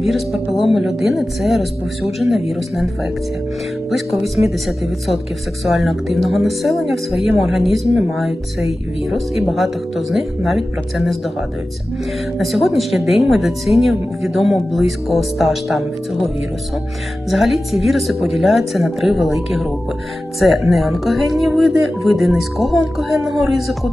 Вірус папіломи людини це розповсюджена вірусна інфекція. Близько 80% сексуально активного населення в своєму організмі мають цей вірус, і багато хто з них навіть про це не здогадується. На сьогоднішній день медицині відомо близько 100 штамів цього вірусу. Взагалі ці віруси поділяються на три великі групи: це неонкогенні види, види низького онкогенного ризику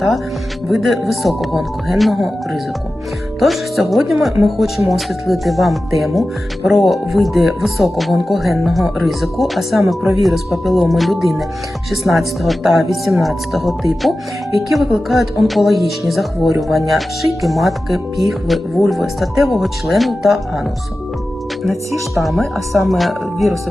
та види високого онкогенного ризику. Тож сьогодні ми хочемо освітлити вам тему про види високого онкогенного ризику, а саме про вірус папіломи людини 16 та 18 типу, які викликають онкологічні захворювання шийки матки, піхви, вульви, статевого члену та анусу. На ці штами, а саме віруси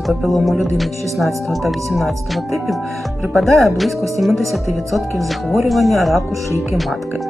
папілому людини 16 та 18 типів, припадає близько 70% захворювання раку шийки матки.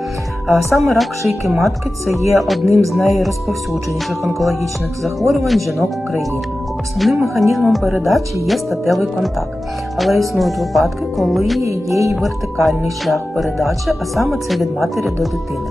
А саме рак шийки матки це є одним з найрозповсюдженіших онкологічних захворювань жінок України. Основним механізмом передачі є статевий контакт, але існують випадки, коли є й вертикальний шлях передачі, а саме це від матері до дитини.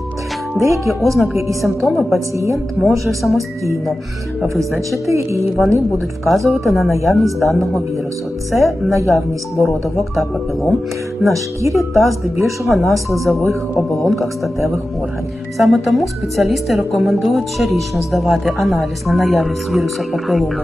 Деякі ознаки і симптоми пацієнт може самостійно визначити, і вони будуть вказувати на наявність даного вірусу. Це наявність бородовок та папілом на шкірі та здебільшого на слизових оболонках статевих органів. Саме тому спеціалісти рекомендують щорічно здавати аналіз на наявність вірусу папілому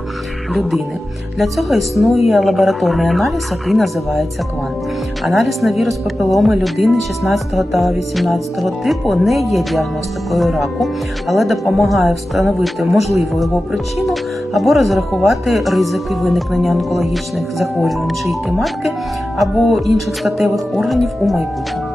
людини. Для цього існує лабораторний аналіз, який називається квант. Аналіз на вірус папіломи людини 16 та 18 типу не є діагностикою раку, але допомагає встановити можливу його причину або розрахувати ризики виникнення онкологічних захворювань шийки матки або інших статевих органів у майбутньому.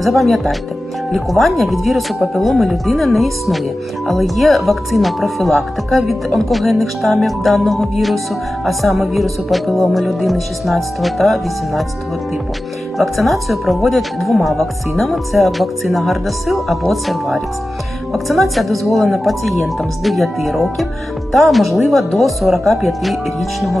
Запам'ятайте, лікування від вірусу папіломи людини не існує, але є вакцина профілактика від онкогенних штамів даного вірусу, а саме вірусу папіломи людини 16 та 18 типу. Вакцинацію проводять двома вакцинами: це вакцина Гардасил або Церварікс. Вакцинація дозволена пацієнтам з 9 років та можлива до 45-річного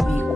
віку.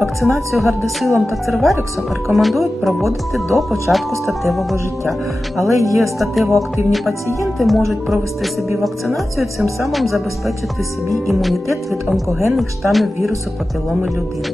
Вакцинацію гардасилом та церваріксом рекомендують проводити до початку статевого життя, але є статево-активні пацієнти можуть провести собі вакцинацію, цим самим забезпечити собі імунітет від онкогенних штамів вірусу папіломи людини.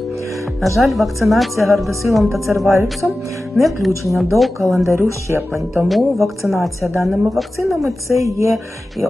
На жаль, вакцинація гардасилом та церваріксом не включена до календарю щеплень, тому вакцинація даними вакцинами це є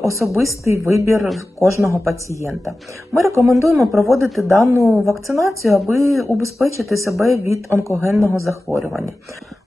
особистий вибір кожного пацієнта. Ми рекомендуємо проводити дану вакцинацію, аби убезпечити себе від онкогенного захворювання.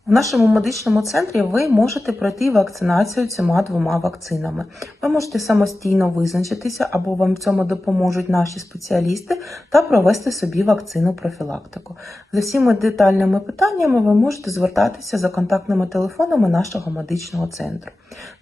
В нашому медичному центрі ви можете пройти вакцинацію цими двома вакцинами. Ви можете самостійно визначитися або вам в цьому допоможуть наші спеціалісти та провести собі вакцину профілактику. За всіми детальними питаннями ви можете звертатися за контактними телефонами нашого медичного центру.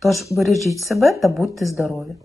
Тож бережіть себе та будьте здорові!